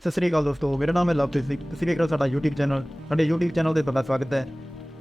ਸਤਿ ਸ੍ਰੀ ਅਕਾਲ ਦੋਸਤੋ, ਮੇਰਾ ਨਾਮ ਹੈ ਲਵਪ੍ਰੀਤ ਸਿੰਘ, ਤੁਸੀਂ ਵੇਖ ਰਹੇ ਹੋ ਸਾਡਾ YouTube ਚੈਨਲ ਸਾਡੇ YouTube ਚੈਨਲ ਤੇ ਤੁਹਾਡਾ ਸਵਾਗਤ ਹੈ।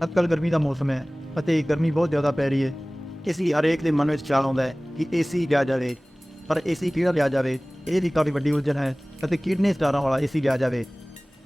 ਅੱਜਕੱਲ ਗਰਮੀ ਦਾ ਮੌਸਮ ਹੈ ਅਤੇ ਗਰਮੀ ਬਹੁਤ ਜ਼ਿਆਦਾ ਪੈ ਰਹੀ ਹੈ। ਇਸ ਲਈ ਹਰੇਕ ਦੇ ਮਨ ਵਿੱਚ ਖਿਆਲ ਆਉਂਦਾ ਹੈ ਕਿ ਏਸੀ ਲਿਆ ਜਾਵੇ, ਪਰ ਏਸੀ ਕਿਹੜਾ ਲਿਆ ਜਾਵੇ? ਇਹ ਵੀ ਕਾਫੀ ਵੱਡੀ ਉਲਝਣ ਹੈ ਅਤੇ ਕਿੰਨੇ ਸਟਾਰਾਂ ਵਾਲਾ ਏਸੀ ਲਿਆ ਜਾਵੇ?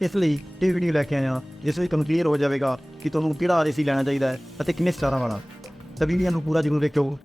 ਇਸ ਲਈ ਇਹ ਵੀਡੀਓ ਲੈ ਕੇ ਆਇਆ ਜਿਸ ਵਿੱਚ ਤੁਹਾਨੂੰ ਕਲੀਅਰ ਹੋ ਜਾਵੇਗਾ ਕਿ ਤੁਹਾਨੂੰ ਕਿਹੜਾ ਏਸੀ ਲੈਣਾ ਚਾਹੀਦਾ ਹੈ ਅਤੇ ਕਿੰਨੇ ਸਟਾਰਾਂ ਵਾਲਾ। ਤਾਂ ਵੀਡੀਓ ਨੂੰ ਪੂਰਾ ਜ਼ਰੂਰ ਵੇਖਿਓ।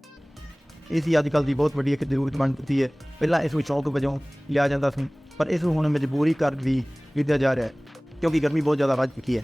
ਏਸੀ ਅੱਜ ਕੱਲ੍ਹ ਦੀ ਬਹੁਤ ਵੱਡੀ ਇੱਕ ਜ਼ਰੂਰਤ ਬਣ ਚੁੱਕੀ ਹੈ। ਪਹਿਲਾਂ ਇਸ ਨੂੰ ਸ਼ੌਕ ਵਜੋਂ ਲਿਆ ਜਾਂਦਾ ਸੀ। ਪਰ ਇਸ ਨੂੰ ਹੁਣ ਮਜਬੂਰੀ ਕਰ ਵੀ ਖਰੀਦਿਆ ਜਾ ਰਿਹਾ ਹੈ, ਕਿਉਂਕਿ ਗਰਮੀ ਬਹੁਤ ਜ਼ਿਆਦਾ ਵੱਧ ਚੁੱਕੀ ਹੈ।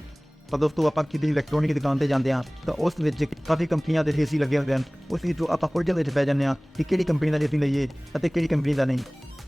ਤਾਂ ਦੋਸਤੋ, ਆਪਾਂ ਕਿਤੇ ਇਲੈਕਟ੍ਰੋਨਿਕ ਦੁਕਾਨ ਤੇ ਜਾਂਦੇ ਹਾਂ, ਤਾਂ ਉਸ ਵਿੱਚ ਕਾਫੀ ਕੰਪਨੀਆਂ ਦੇ ਏਸੀ ਲੱਗੇ ਹੁੰਦੇ ਹਨ। ਉਸ ਵਿੱਚੋਂ ਆਪਾਂ ਉਲਝਣ ਵਿੱਚ ਪੈ ਜਾਂਦੇ ਹਾਂ ਕਿ ਕਿਹੜੀ ਕੰਪਨੀ ਦਾ ਏਸੀ ਲਈਏ ਅਤੇ ਕਿਹੜੀ ਕੰਪਨੀ ਦਾ ਨਹੀਂ,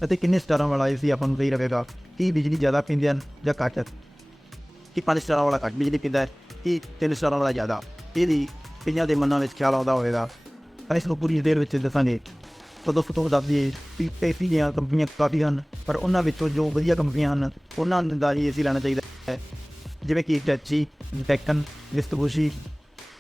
ਅਤੇ ਕਿੰਨੇ ਸਟਾਰਾਂ ਵਾਲਾ ਏਸੀ ਆਪਾਂ ਨੂੰ ਸਹੀ ਰਹੇਗਾ, ਕੀ ਬਿਜਲੀ ਜ਼ਿਆਦਾ ਪੀਂਦੇ ਹਨ ਜਾਂ ਘੱਟ। ਕਿ ਪੰਜ ਸਟਾਰਾਂ ਵਾਲਾ ਘੱਟ ਬਿਜਲੀ ਪੀਂਦਾ ਹੈ, ਕਿ ਤਿੰਨ ਸਟਾਰਾਂ ਵਾਲਾ ਜ਼ਿਆਦਾ, ਇਹਦੀ ਕਈਆਂ ਦੇ ਮਨਾਂ ਵਿੱਚ ਖਿਆਲ ਆਉਂਦਾ ਹੋਵੇਗਾ। ਤਾਂ ਇਸ ਨੂੰ ਪੂਰੀ ਦੇਰ ਵਿੱਚ ਦੱਸਾਂਗੇ। ਤਾਂ ਦੋਸਤੋ ਤੁਹਾਨੂੰ ਦੱਸ ਦਈਏ ਕਿ ਏਸੀ ਦੀਆਂ ਕੰਪਨੀਆਂ ਕਾਫੀ ਹਨ, ਪਰ ਉਹਨਾਂ ਵਿੱਚੋਂ ਜੋ ਵਧੀਆ ਕੰਪਨੀਆਂ ਹਨ, ਉਹਨਾਂ ਦਾ ਹੀ ਏਸੀ ਲੈਣਾ ਚਾਹੀਦਾ ਹੈ। ਜਿਵੇਂ ਕਿ ਟੈਚੀ ਡੈਕਨ ਵਿਸਤਬੂਸ਼ੀ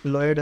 ਲੋਇਡ,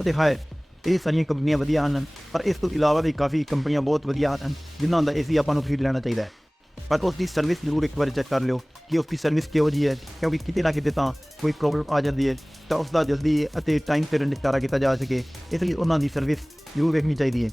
ਅਤੇ ਹਾਇਰ, ਇਹ ਸਾਰੀਆਂ ਕੰਪਨੀਆਂ ਵਧੀਆ ਹਨ, ਪਰ ਇਸ ਤੋਂ ਇਲਾਵਾ ਵੀ ਕਾਫੀ ਕੰਪਨੀਆਂ ਬਹੁਤ ਵਧੀਆ ਹਨ, ਜਿਨ੍ਹਾਂ ਦਾ ਏਸੀ ਆਪਾਂ ਨੂੰ ਖਰੀਦ ਲੈਣਾ ਚਾਹੀਦਾ ਹੈ। ਪਰ ਉਸ ਦੀ ਸਰਵਿਸ ਜ਼ਰੂਰ ਇੱਕ ਵਾਰ ਚੈੱਕ ਕਰ ਲਿਓ ਕਿ ਉਸ ਦੀ ਸਰਵਿਸ ਕਿਹੋ ਜਿਹੀ ਹੈ, ਕਿਉਂਕਿ ਕਿਤੇ ਨਾ ਕਿਤੇ ਤਾਂ ਕੋਈ ਪ੍ਰੋਬਲਮ ਆ ਜਾਂਦੀ ਹੈ, ਤਾਂ ਉਸ ਦਾ ਜਲਦੀ ਅਤੇ ਟਾਈਮ ਤੇ ਨਿਪਟਾਰਾ ਕੀਤਾ ਜਾ ਸਕੇ, ਇਸ ਲਈ ਉਹਨਾਂ ਦੀ ਸਰਵਿਸ ਜ਼ਰੂਰ ਵੇਖਣੀ ਚਾਹੀਦੀ ਹੈ।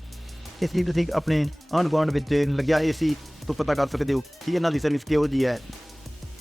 ਇਸ ਲਈ ਤੁਸੀਂ ਆਪਣੇ ਆਂਢ ਗੁਆਂਢ ਵਿੱਚ ਲੱਗਿਆ ਏਸੀ ਤੋਂ ਪਤਾ ਕਰ ਸਕਦੇ ਹੋ ਕਿ ਇਹਨਾਂ ਦੀ ਸਰਵਿਸ ਕਿਹੋ ਜਿਹੀ ਹੈ।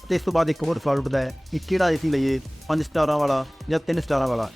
ਤੇ ਇਸ ਤੋਂ ਬਾਅਦ ਇੱਕ ਹੋਰ ਸਵਾਲ ਉੱਠਦਾ ਹੈ ਕਿ ਕਿਹੜਾ ਏਸੀ ਲਈਏ 5 ਸਟਾਰਾਂ ਵਾਲਾ ਜਾਂ 3 ਸਟਾਰਾਂ ਵਾਲਾ।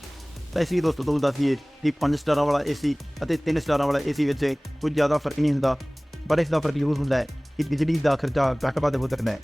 ਤਾਂ ਇਸ ਲਈ ਦੋਸਤੋ, ਤੁਹਾਨੂੰ ਦੱਸੀਏ ਕਿ 5 ਸਟਾਰਾਂ ਵਾਲਾ ਏਸੀ ਅਤੇ 3 ਸਟਾਰਾਂ ਵਾਲਾ ਏਸੀ ਵਿੱਚ ਕੁਝ ਜ਼ਿਆਦਾ ਫ਼ਰਕ ਨਹੀਂ ਹੁੰਦਾ, ਪਰ ਇਸ ਦਾ ਫ਼ਰਕ ਜ਼ਰੂਰ ਹੁੰਦਾ ਹੈ ਕਿ ਬਿਜਲੀ ਦਾ ਖਰਚਾ ਘੱਟ ਵੱਧ ਹੋ ਸਕਦਾ ਹੈ।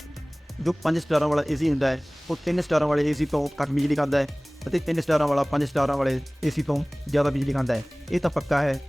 ਜੋ 5 ਸਟਾਰਾਂ ਵਾਲਾ ਏਸੀ ਹੁੰਦਾ ਹੈ, ਉਹ 3 ਸਟਾਰਾਂ ਵਾਲੇ ਏਸੀ ਤੋਂ ਘੱਟ ਬਿਜਲੀ ਖਾਂਦਾ ਹੈ ਅਤੇ 3 ਸਟਾਰਾਂ ਵਾਲਾ 5 ਸਟਾਰਾਂ ਵਾਲੇ ਏਸੀ ਤੋਂ ਜ਼ਿਆਦਾ ਬਿਜਲੀ ਖਾਂਦਾ ਹੈ। ਇਹ ਤਾਂ ਪੱਕਾ ਹੈ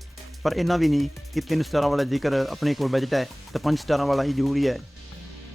ਪਰ ਇੰਨਾ ਵੀ ਨਹੀਂ ਕਿ 3 ਸਟਾਰਾਂ ਵਾਲਾ ਜੇਕਰ ਆਪਣੇ ਕੋਲ ਬਜਟ ਹੈ ਤਾਂ 5 ਸਟਾਰਾਂ ਵਾਲਾ ਹੀ ਜ਼ਰੂਰੀ ਹੈ।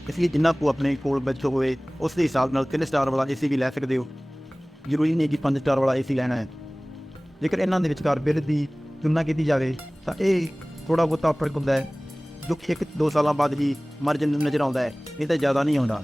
ਇਸ ਲਈ ਜਿੰਨਾ ਕੋ ਆਪਣੇ ਕੋਲ ਬਜਟ ਹੋਵੇ, ਉਸ ਦੇ ਹਿਸਾਬ ਨਾਲ 3 ਸਟਾਰ ਵਾਲਾ ਏਸੀ ਵੀ ਲੈ ਸਕਦੇ ਹੋ। ਜ਼ਰੂਰੀ ਨਹੀਂ ਕਿ 5 ਸਟਾਰ ਵਾਲਾ ਏਸੀ ਲੈਣਾ ਹੈ। ਜੇਕਰ ਇਹਨਾਂ ਦੇ ਵਿਚਕਾਰ ਬਿੱਲ ਦੀ ਤੁਲਨਾ ਕੀਤੀ ਜਾਵੇ, ਤਾਂ ਇਹ ਥੋੜਾ ਬਹੁਤਾ ਫ਼ਰਕ ਹੁੰਦਾ ਹੈ, ਜੋ ਕਿ ਇੱਕ ਦੋ ਸਾਲਾਂ ਬਾਅਦ ਹੀ ਮਾਰਜਨ ਨਜ਼ਰ ਆਉਂਦਾ ਹੈ। ਇਹ ਤਾਂ ਜ਼ਿਆਦਾ ਨਹੀਂ ਆਉਂਦਾ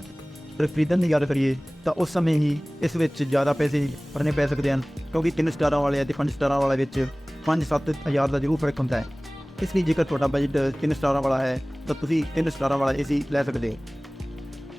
ਪਰ ਖਰੀਦਣ ਦੀ ਗੱਲ ਕਰੀਏ, ਤਾਂ ਉਸ ਸਮੇਂ ਹੀ ਇਸ ਵਿੱਚ ਜ਼ਿਆਦਾ ਪੈਸੇ ਭਰਨੇ ਪੈ ਸਕਦੇ ਹਨ, ਕਿਉਂਕਿ 3 ਸਟਾਰਾਂ ਵਾਲੇ ਅਤੇ 5 ਸਟਾਰਾਂ ਵਾਲੇ ਵਿੱਚ 5-7 ਹਜ਼ਾਰ ਦਾ ਜ਼ਰੂਰ ਫ਼ਰਕ ਹੁੰਦਾ ਹੈ। ਇਸ ਲਈ ਜੇਕਰ ਤੁਹਾਡਾ ਬਜਟ 3 ਸਟਾਰਾਂ ਵਾਲਾ ਹੈ, ਤਾਂ ਤੁਸੀਂ 3 ਸਟਾਰਾਂ ਵਾਲਾ ਏਸੀ ਲੈ ਸਕਦੇ ਹੋ।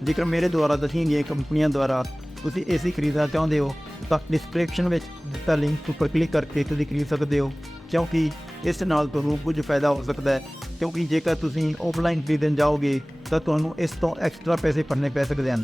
ਜੇਕਰ ਮੇਰੇ ਦੁਆਰਾ ਦੱਸੀਆਂ ਗਈਆਂ ਕੰਪਨੀਆਂ ਦੁਆਰਾ ਤੁਸੀਂ ਏਸੀ ਖਰੀਦਣਾ ਚਾਹੁੰਦੇ ਹੋ, ਤਾਂ ਡਿਸਕ੍ਰਿਪਸ਼ਨ ਵਿੱਚ ਦਿੱਤਾ ਲਿੰਕ ਉੱਪਰ ਕਲਿੱਕ ਕਰਕੇ ਤੁਸੀਂ ਖਰੀਦ ਸਕਦੇ ਹੋ, ਕਿਉਂਕਿ ਇਸ ਨਾਲ ਤੁਹਾਨੂੰ ਕੁਝ ਫਾਇਦਾ ਹੋ ਸਕਦਾ ਹੈ। ਕਿਉਂਕਿ ਜੇਕਰ ਤੁਸੀਂ ਆਫਲਾਈਨ ਖਰੀਦਣ ਜਾਓਗੇ, ਤਾਂ ਤੁਹਾਨੂੰ ਇਸ ਤੋਂ ਐਕਸਟਰਾ ਪੈਸੇ ਭਰਨੇ ਪੈ ਸਕਦੇ ਹਨ।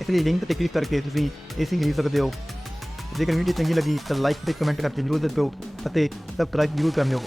ਇਸ ਲਈ ਲਿੰਕ ਤੇ ਕਲਿੱਕ ਕਰਕੇ ਤੁਸੀਂ ਏਸੀ ਖਰੀਦ ਸਕਦੇ ਹੋ। ਜੇਕਰ ਵੀਡੀਓ ਚੰਗੀ ਲੱਗੀ ਤਾਂ ਲਾਈਕ ਤੇ ਕਮੈਂਟ ਕਰਕੇ ਜ਼ਰੂਰ ਦੱਸੋ ਅਤੇ ਸਬਸਕ੍ਰਾਈਬ ਜ਼ਰੂਰ ਕਰ ਲਿਓ